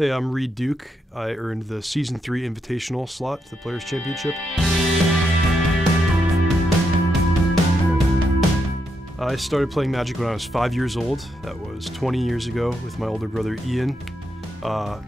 Hey, I'm Reid Duke. I earned the Season 3 Invitational slot to the Players' Championship. I started playing Magic when I was five years old. That was 20 years ago with my older brother Ian. Uh,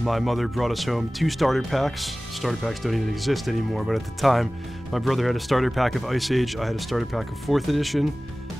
my mother brought us home two starter packs. Starter packs don't even exist anymore, but at the time, my brother had a starter pack of Ice Age, I had a starter pack of 4th edition,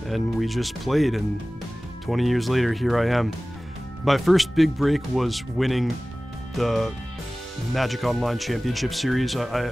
and we just played, and 20 years later, here I am. My first big break was winning the Magic Online Championship Series. I, I,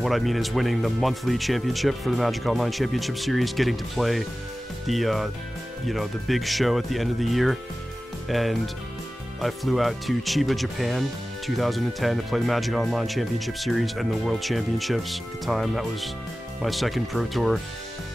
what I mean is winning the monthly championship for the Magic Online Championship Series, getting to play the, uh, you know, the big show at the end of the year, and I flew out to Chiba, Japan, 2010 to play the Magic Online Championship Series and the World Championships. At the time, that was my second pro tour,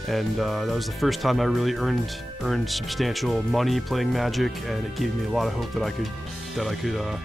and uh, that was the first time I really earned earned substantial money playing Magic, and it gave me a lot of hope that I could that I could. Uh,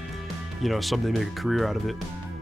you know, someday make a career out of it.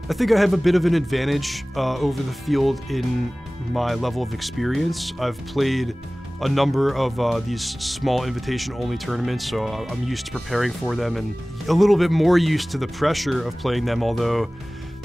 I think I have a bit of an advantage uh, over the field in my level of experience. I've played a number of uh, these small invitation only tournaments, so I'm used to preparing for them and a little bit more used to the pressure of playing them, although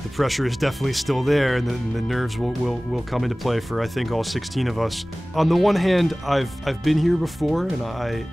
the pressure is definitely still there and the, and the nerves will, will, will come into play for I think all 16 of us. On the one hand, I've, I've been here before and I,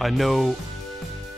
I know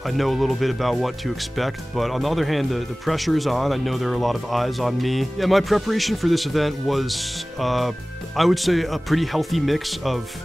I know a little bit about what to expect, but on the other hand, the, the pressure is on. I know there are a lot of eyes on me. Yeah, my preparation for this event was, uh, I would say, a pretty healthy mix of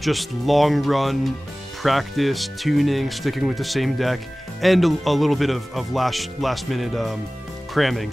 just long run practice, tuning, sticking with the same deck, and a, a little bit of, of last, last minute um, cramming.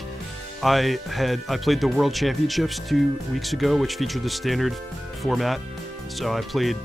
I had I played the World Championships two weeks ago, which featured the standard format. So I played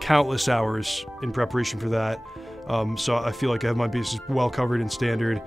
countless hours in preparation for that. Um, so I feel like I have my bases well covered in standard.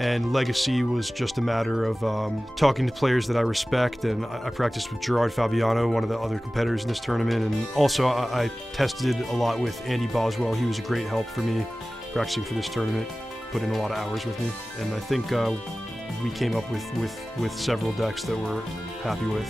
And legacy was just a matter of um, talking to players that I respect. And I, I, practiced with Gerard Fabiano, one of the other competitors in this tournament. And also, I, I tested a lot with Andy Boswell. He was a great help for me practicing for this tournament, put in a lot of hours with me. And I think uh, we came up with, with, with several decks that we're happy with.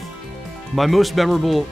My most memorable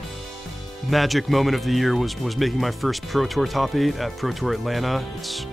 magic moment of the year was was making my first Pro Tour top eight at Pro Tour Atlanta. It's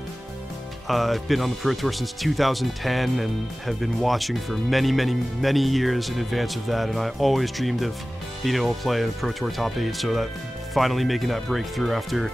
uh, I've been on the Pro Tour since 2010 and have been watching for many, many, many years in advance of that. And I always dreamed of being able to play in a Pro Tour top eight. So that finally making that breakthrough after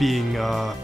being uh,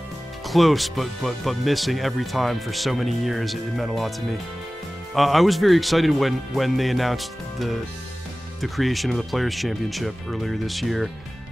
close but but but missing every time for so many years, it, it meant a lot to me. Uh, I was very excited when when they announced the the creation of the Players Championship earlier this year.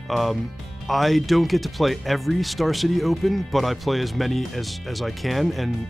Um, I don't get to play every Star City Open, but I play as many as, as I can and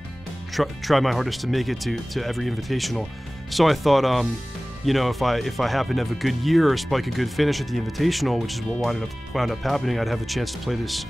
try, try my hardest to make it to, to every invitational. So I thought, um, you know, if I if I happen to have a good year or spike a good finish at the invitational, which is what wound up wound up happening, I'd have a chance to play this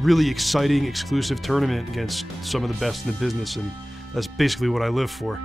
really exciting exclusive tournament against some of the best in the business, and that's basically what I live for.